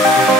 trying to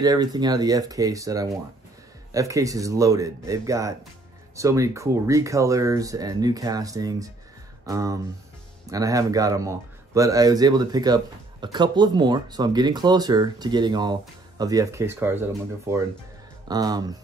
get everything out of the F case that I want. F case is loaded. They've got so many cool recolors and new castings, um, and I haven't got them all. But I was able to pick up a couple of more, so I'm getting closer to getting all of the F case cars that I'm looking for. And um,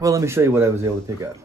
well, let me show you what I was able to pick up.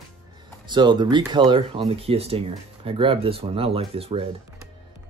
So the recolor on the Kia Stinger, I grabbed this one. I like this red.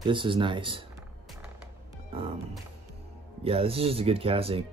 This is nice. Um, yeah, this is just a good casting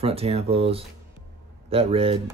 front tampos, that red,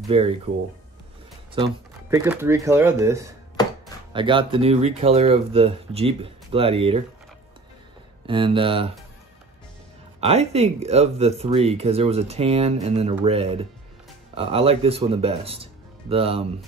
very cool. So picked up the recolor of this. I got the new recolor of the Jeep Gladiator. And uh, I think of the three, because there was a tan and then a red, uh, I like this one the best. The um,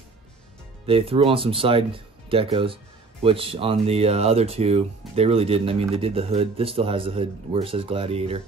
They threw on some side decos, which on the uh, other two, they really didn't. I mean, they did the hood. This still has the hood where it says Gladiator.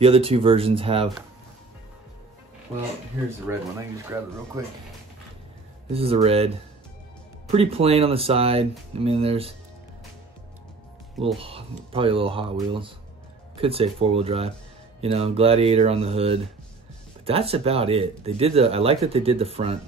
The other two versions have, well, here's the red one. I can just grab it real quick. This is the red. Pretty plain on the side. I mean, there's a little, probably a little Hot Wheels. Could say four-wheel drive. You know, Gladiator on the hood. But that's about it. They did the, I like that they did the front,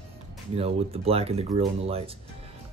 you know, with the black and the grill and the lights.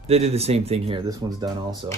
They did the same thing here. This one's done also.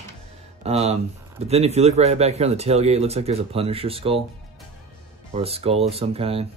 Um, but then if you look right back here on the tailgate, it looks like there's a Punisher skull or a skull of some kind,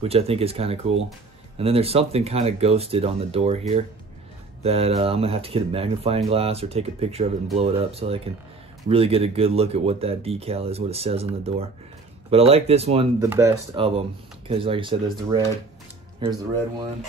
which I think is kind of cool. And then there's something kind of ghosted on the door here that uh, I'm gonna have to get a magnifying glass or take a picture of it and blow it up so I can really get a good look at what that decal is, what it says on the door. But I like this one the best of them because like I said, there's the red. Here's the red one.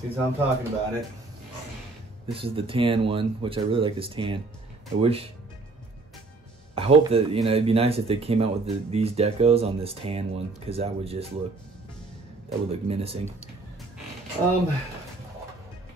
Since I'm talking about it, this is the tan one, which I really like this tan. I wish I hope that, you know, it'd be nice if they came out with the, these decos on this tan one, because that would just look, that would look menacing. Um,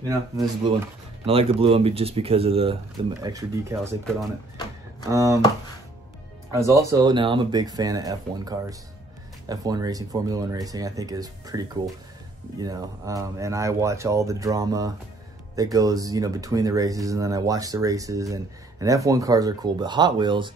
you know, this is blue one. And I like the blue one just because of the, the extra decals they put on it. Um, I was also, now I'm a big fan of F1 cars. F1 racing, Formula One racing, I think is pretty cool, you know, um, and I watch all the drama that goes, you know, between the races and then I watch the races and, and F1 cars are cool, but Hot Wheels,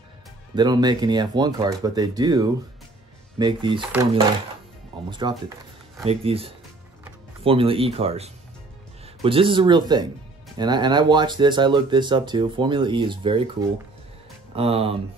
they don't make any F1 cars, but they do make these Formula, almost dropped it, make these Formula E cars, which this is a real thing. And I, and I watched this, I looked this up too. Formula E is very cool. Um,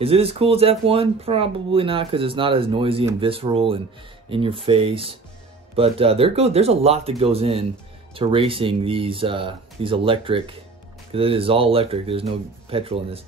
is it as cool as F1? Probably not because it's not as noisy and visceral and in your face. But uh, there go, there's a lot that goes in to racing these uh, these electric, because it is all electric. There's no petrol in this.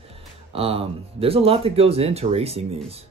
Um, there's a lot that goes into racing these.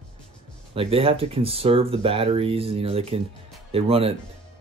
Like they have to conserve the batteries, and you know they can they run it,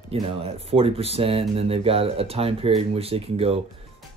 you know, at 40%, and then they've got a time period in which they can go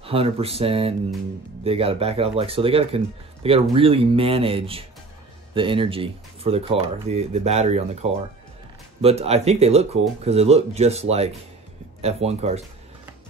100%, and they got to back it off. Like so, they got to they got to really manage the energy for the car, the the battery on the car. But I think they look cool because they look just like F1 cars.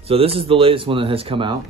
So this is the latest one that has come out.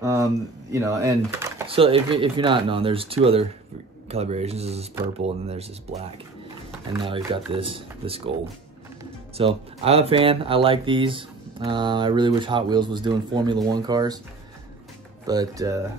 Um, you know, and so if, if you're not known, there's two other calibrations. This is purple and then there's this black. And now we've got this, this gold. So I'm a fan. I like these. Uh, I really wish Hot Wheels was doing Formula One cars, but uh,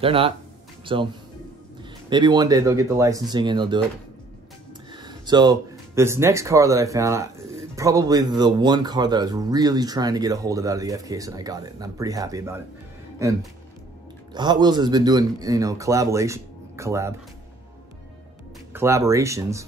they're not. So maybe one day they'll get the licensing and they'll do it. So this next car that I found, probably the one car that I was really trying to get a hold of out of the F case and I got it and I'm pretty happy about it. And Hot Wheels has been doing, you know, collaboration, collab, collaborations.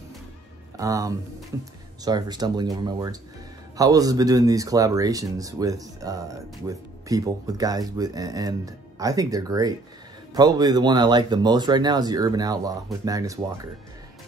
Um, sorry for stumbling over my words. Hot Wheels has been doing these collaborations with uh, with people, with guys, with and I think they're great. Probably the one I like the most right now is the Urban Outlaw with Magnus Walker.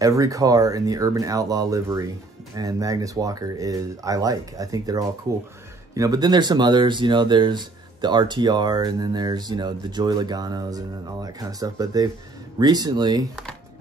Every car in the Urban Outlaw livery and Magnus Walker is I like. I think they're all cool. You know, but then there's some others, you know, there's the RTR and then there's, you know, the Joey Logano's and all that kind of stuff. But they've recently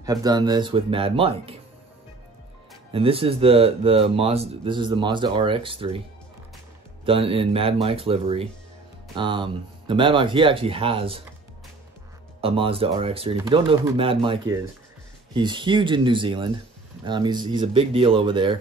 have done this with Mad Mike. And this is the the Mazda this is the Mazda RX-3 done in Mad Mike's livery. Um, the Mad Mike he actually has a Mazda RX-3. And if you don't know who Mad Mike is, he's huge in New Zealand. Um, he's he's a big deal over there.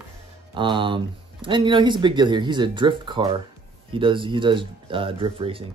Um, and you know he's a big deal here. He's a drift car. He does he does uh, drift racing,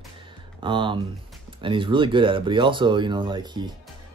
um, and he's really good at it. But he also you know like he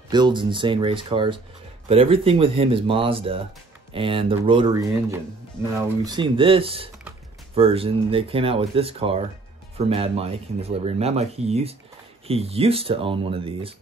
builds insane race cars. But everything with him is Mazda and the rotary engine. Now we've seen this version. They came out with this car for Mad Mike in this livery. And Mad Mike he used he used to own one of these.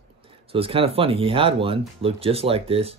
So it's kind of funny. He had one, looked just like this.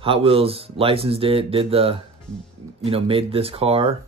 Hot Wheels licensed it, did the, you know, made this car.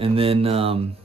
And then um,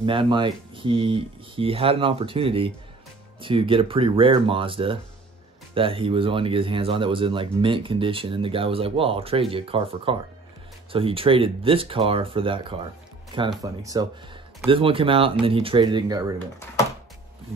Mad Mike, he, he had an opportunity to get a pretty rare Mazda that he was wanting to get his hands on that was in like mint condition. And the guy was like, well, I'll trade you car for car. So he traded this car for that car. Kind of funny. So this one came out and then he traded it and got rid of it.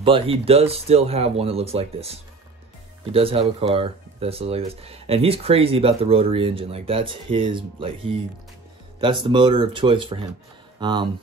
But he does still have one that looks like this. He does have a car that's like this. And he's crazy about the rotary engine. Like that's his, like he, that's the motor of choice for him. Um,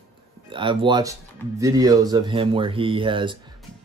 I've watched videos of him where he has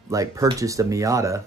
like purchased a Miata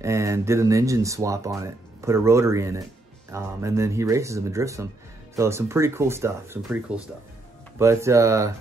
and did an engine swap on it, put a rotary in it, um, and then he races them and drifts them. So some pretty cool stuff, some pretty cool stuff. But uh,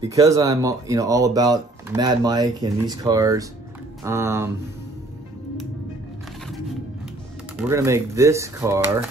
because I'm you know all about Mad Mike and these cars, um, we're gonna make this car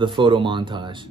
the photo montage.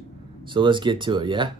So let's get to it, yeah?